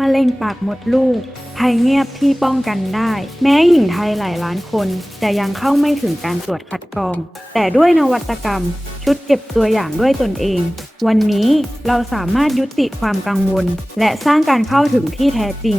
มะเร็งปากมดลูก ภัยเงียบที่ป้องกันได้ แม้หญิงไทยหลายล้านคนจะยังเข้าไม่ถึงการตรวจคัดกรอง แต่ด้วยนวัตกรรม ชุดเก็บตัวอย่างด้วยตนเอง วันนี้เราสามารถยุติความกังวล และสร้างการเข้าถึงที่แท้จริง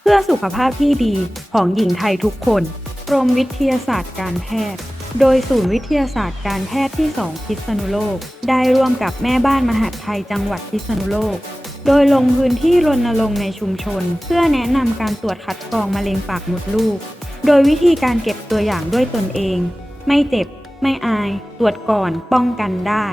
เพื่อสุขภาพที่ดีของหญิงไทยทุกคนกรมวิทยาศาสตร์การแพทย์โดยศูนย์วิทยาศาสตร์การแพทย์ที่ 2 พิษณุโลก ได้ร่วมกับแม่บ้านมหาดไทยจังหวัดพิษณุโลก โดยลงพื้นที่รณรงค์ในชุมชน เพื่อแนะนำการตรวจคัดกรองมะเร็งปากมดลูก โดยวิธีการเก็บตัวอย่างด้วยตนเอง ไม่เจ็บ ไม่อาย ตรวจก่อนป้องกันได้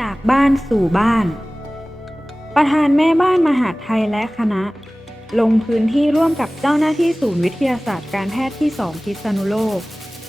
จากบ้านสู่บ้าน ประธานแม่บ้านมหาไทยและคณะ ลงพื้นที่ร่วมกับเจ้าหน้าที่ศูนย์วิทยาศาสตร์การแพทย์ที่ 2 พิษณุโลก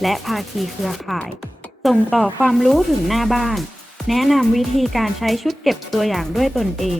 และภาคีเครือข่าย ส่งต่อความรู้ถึงหน้าบ้าน แนะนำวิธีการใช้ชุดเก็บตัวอย่างด้วยตนเอง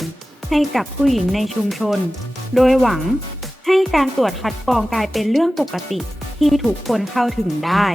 ให้กับผู้หญิงในชุมชน โดยหวังให้การตรวจคัดกรองกลายเป็นเรื่องปกติที่ทุกคนเข้าถึงได้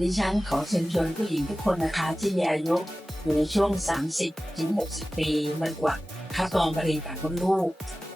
ดิฉันขอเชิญชวนผู้หญิงทุกคนนะคะที่มีอายุอยู่ในช่วง 30 ถึง 60 ปีมาตรวจคัดกรองมะเร็งปากมดลูก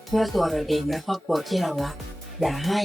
เพื่อตัวเราเองและครอบครัวที่เรารัก อย่าให้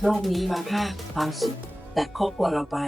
โรคนี้มาพากความสุขจากครอบครัวเราไป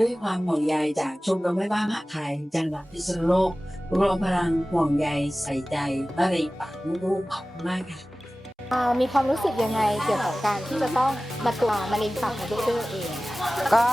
ด้วยความห่วงใยจากชมรมแม่บ้านมหาไทยจังหวัดพิษณุโลกรวมพลังห่วงใยใส่ใจมะเร็งปากมดลูกขอบคุณมากค่ะอ่ามีความรู้สึกยังไงเกี่ยวกับการที่จะต้องมาตรวจมะเร็งปากมดลูกด้วยตัวเอง ก็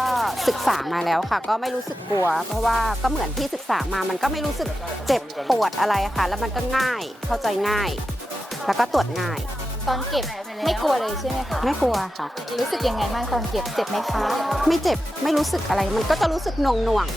ศึกษามาแล้วค่ะ ก็ไม่รู้สึกกลัว เพราะว่าก็เหมือนที่ศึกษามามันก็ไม่รู้สึกเจ็บปวดอะไรค่ะ แล้วมันก็ง่ายเข้าใจง่าย แล้วก็ตรวจง่าย ตอนเก็บไม่กลัวเลยใช่ไหมคะไม่กลัวค่ะ รู้สึกยังไงบ้างตอนเก็บเจ็บไหมคะไม่เจ็บไม่รู้สึกอะไร มันก็จะรู้สึกหน่วงหน่วง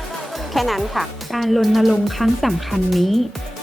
ๆแค่นั้นค่ะ การรณรงค์ครั้งสำคัญนี้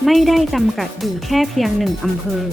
ไม่ได้จำกัดอยู่แค่เพียงหนึ่งอำเภอ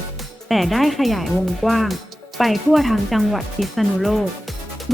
แต่ได้ขยายวงกว้าง ไปทั่วทั้งจังหวัดพิษณุโลก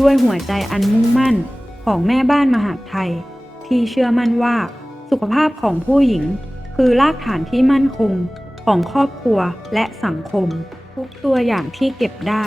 ด้วยหัวใจอันมุ่งมั่นของแม่บ้านมหาดไทย ที่เชื่อมั่นว่าสุขภาพของผู้หญิง คือรากฐานที่มั่นคงของครอบครัวและสังคม ทุกตัวอย่างที่เก็บได้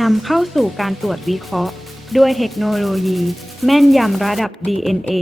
นำเข้าสู่การตรวจวิเคราะห์ ด้วยเทคโนโลยี แม่นยำระดับ DNA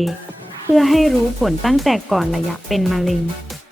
เพื่อให้รู้ผลตั้งแต่ก่อนระยะเป็นมะเร็ง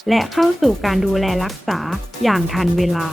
และเข้าสู่การดูแลรักษาอย่างทันเวลา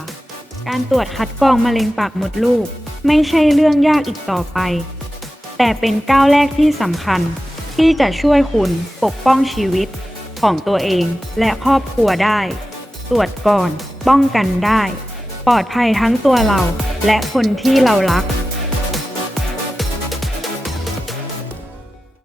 การตรวจคัดกรองมะเร็งปากมดลูก ไม่ใช่เรื่องยากอีกต่อไป แต่เป็นก้าวแรกที่สำคัญ ที่จะช่วยคุณปกป้องชีวิตของตัวเองและครอบครัวได้ ตรวจก่อนป้องกันได้ ปลอดภัยทั้งตัวเราและคนที่เรารัก